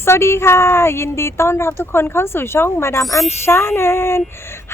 สวัสดีค่ะ ยินดีต้อนรับทุกคนเข้าสู่ช่องมาดามอ้ำชาแนล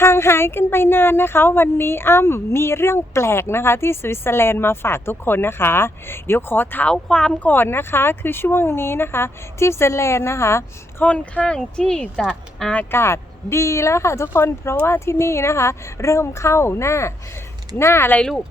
ห่างหายกันไปนานนะคะ วันนี้อ้ำมีเรื่องแปลกนะคะ ที่สวิตเซอร์แลนด์มาฝากทุกคนนะคะ เดี๋ยวขอเท้าความก่อนนะคะ คือช่วงนี้นะคะที่สวิตเซอร์แลนด์นะคะ ค่อนข้างที่จะอากาศดีแล้วค่ะทุกคนเพราะว่าที่นี่นะคะ เริ่มเข้าหน้าหน้าอะไรลูก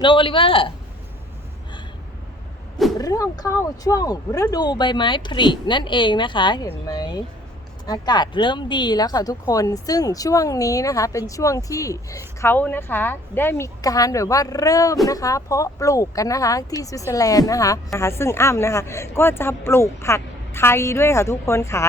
โนโอลิเวอร์ เริ่มเข้าช่วงฤดูใบไม้ผลินั่นเองนะคะ เห็นไหมอากาศเริ่มดีแล้วค่ะทุกคนซึ่งช่วงนี้นะคะเป็นช่วงที่เขานะคะได้มีการแบบว่าเริ่มนะคะ เพาะปลูกกันนะคะที่สวิตเซอร์แลนด์นะคะนะคะ ซึ่งอ้ำนะคะ ก็จะปลูกผักไทยด้วยค่ะทุกคนค่ะ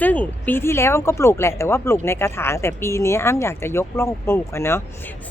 ซึ่งปีที่แล้วอ้ำก็ปลูกแหละแต่ว่าปลูกในกระถาง แต่ปีนี้อ้ำอยากจะยกล่องปลูกอะเนาะ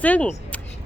ซึ่ง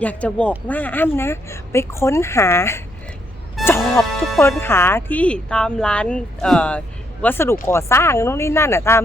อยากจะบอกว่าอ้ำนะ ไปค้นหา จอบทุกคนค่ะที่ตามร้านวัสดุก่อสร้างนู่นนี่นั่นอะตาม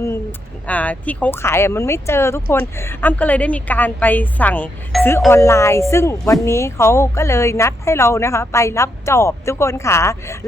ที่เขาขายอะมันไม่เจอทุกคนอ้ำก็เลยได้มีการไปสั่งซื้อออนไลน์ ซึ่งวันนี้เขาก็เลยนัดให้เรานะคะ ไปรับจอบทุกคนค่ะ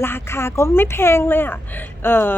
ราคาก็ไม่แพงเลยอะเออ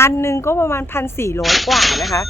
อันหนึงก็ประมาณพันสี่ร้อยกว่านะคะ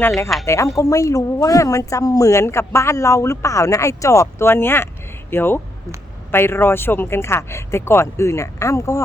นั่นเลยค่ะ แต่อ้ำก็ไม่รู้ว่ามันจะเหมือนกับบ้านเราหรือเปล่านะไอ้จอบตัวเนี้ย เดี๋ยว ไปรอชมกันค่ะ แต่ก่อนอื่นน่ะอ้ำก็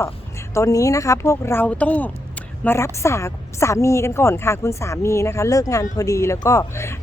ตอนนี้นะคะ พวกเราต้องมารับสาสามีกันก่อนค่ะ คุณสามีนะคะ เลิกงานพอดีแล้วก็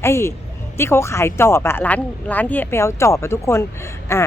ไอ้ที่เขาขายจอบอะร้านร้านที่ไปเอาจอบอะทุกคน อ่า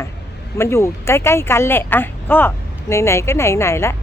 มันอยู่ใกล้ ๆ กันแหละอะก็ไหนๆก็ไหนๆแล้ว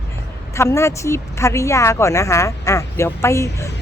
ทำหน้าที่ภริยาก่อนนะคะ อะ เดี๋ยวไป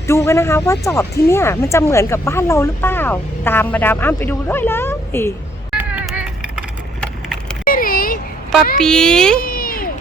ดูกันนะคะ ว่าจอบที่เนี่ย มันจะเหมือนกับบ้านเราหรือเปล่า ตามมาดามอ้ำไปดูด้วยเลย ปะปี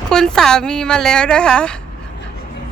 คุณสามีมาแล้วนะคะ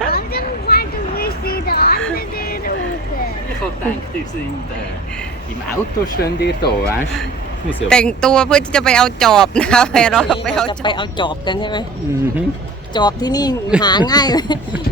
Anderen Seite will ich die da andere rufen. Ich habe gedacht, ihr sind äh, im Auto stehen ihr da, weißt du? Ich muss ja. แต่งตัวเพื่อที่จะไปเอาจอบนะคะไปเราไปเอาจะไปเอาจอบกันใช่ไหม Mhm. จอบที่นี่หาง่ายไหม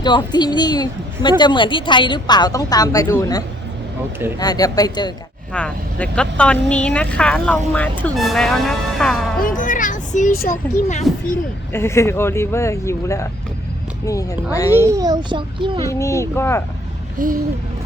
จอบที่นี่มันจะเหมือนที่ไทยหรือเปล่าต้องตามไปดูนะ Okay. อะเดี๋ยวไปเจอกัน ค่ะแต่ก็ตอนนี้นะคะเรามาถึงแล้วนะคะ Und Rassi Schoki Muffin. เออโอลิเวอร์หิวแล้ว นี่เห็นไหม Olio Schoki ที่ Muffin. นี่ก็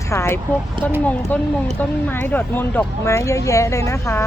ขายพวกต้นมงต้นมงต้นไม้ดอกมนดอกไม้เยอะแยะเลยนะคะ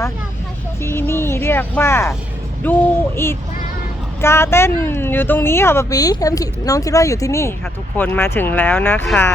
ที่นี่เรียกว่าดูอิด กาเด้นอยู่ตรงนี้ค่ะป๊าปีเอ็มคิดน้องคิดว่าอยู่ที่นี่ค่ะ ทุกคนมาถึงแล้วนะคะ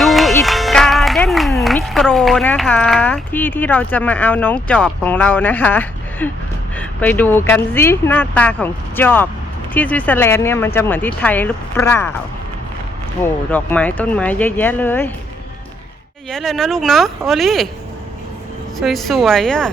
ดูอิดการ์เด้นมิโครนะคะ ที่ที่เราจะมาเอาน้องจอบของเรานะคะ ไปดูกันสิหน้าตาของจอบที่สวิตเซอร์แลนด์เนี่ยมันจะเหมือนที่ไทยหรือเปล่าโอ้ดอกไม้ต้นไม้เยอะแยะเลย เยอะแยะเลยนะลูกเนาะโอลี่ สวยๆอะ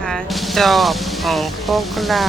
หาจอบของพวกเรา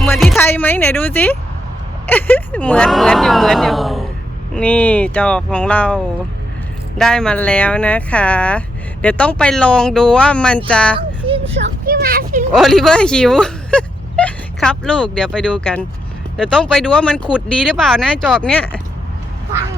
เหมือนที่ไทยไหมไหนดูสิ เหมือนเหมือนอยู่เหมือนอยู่ นี่จอบของเราได้มาแล้วนะคะ เดี๋ยวต้องไปลองดูว่ามันจะ Schoki Muffin. โอลิเวอร์หิว ครับลูกเดี๋ยวไปดูกันเดี๋ยวต้องไปดูว่ามันขุดดีหรือเปล่านะจอบเนี้ย Fang.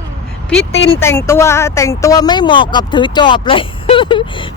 พี่ตินแต่งตัวแต่งตัวไม่เหมาะกับถือจอบเลย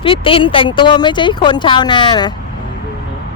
พี่ตินแต่งตัวไม่ใช่คนชาวนานะ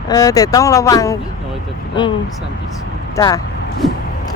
เออแต่ต้องระวัง Heute Mhm. vielleicht ein bisschen. จ้ะ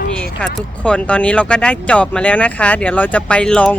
นี่ค่ะทุกคนตอนนี้เราก็ได้จอบมาแล้วนะคะ เดี๋ยวเราจะไปลอง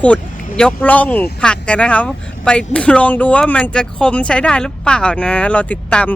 ขุดยกล่องผักกันนะคะ ไปลองดูว่ามันจะคมใช้ได้หรือเปล่านะ เราติดตาม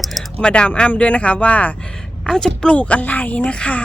มาดามอ้ำด้วยนะคะว่า อ้ำจะปลูกอะไรนะคะ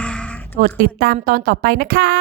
โปรดติดตามตอนต่อไปนะคะ